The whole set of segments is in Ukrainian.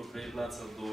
би приєднатися до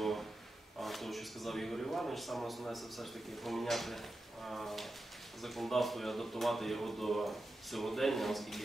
того, що сказав Ігор Іванович. Саме основне це все ж таки поміняти законодавство і адаптувати його до сьогодення, оскільки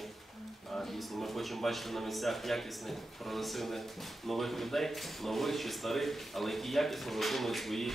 дійсно ми хочемо бачити на місцях якісних, прогресивних нових людей, нових чи старих, але які якісно виконують свої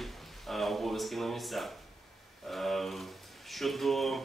обов'язки на місцях. Е, Щодо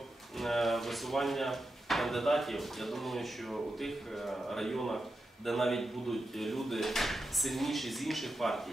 е, висування кандидатів, я думаю, що у тих е, районах, де навіть будуть люди сильніші з інших партій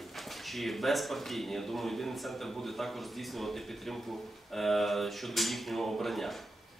чи безпартійні, я думаю, єдиний центр буде також здійснювати підтримку е, щодо їхнього обрання.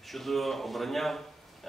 Щодо обрання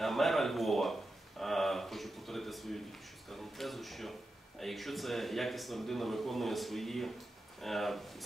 е, мера Львова, е, хочу повторити свою що сказану тезу, що якщо це якісна людина виконує свої,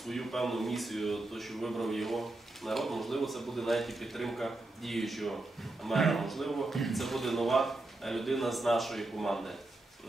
свою певну місію, то що вибрав його народ, можливо, це буде навіть і підтримка діючого мера. Можливо, це буде нова людина з нашої команди.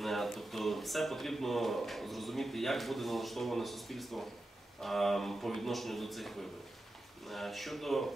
Е, Тобто все потрібно зрозуміти, як буде налаштоване суспільство е, по відношенню до цих виборів. Е, Щодо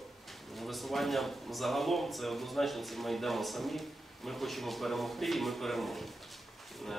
висування загалом, це однозначно це ми йдемо самі. Ми хочемо перемогти і ми переможемо.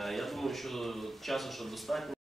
Е, Я думаю, що часу ще достатньо.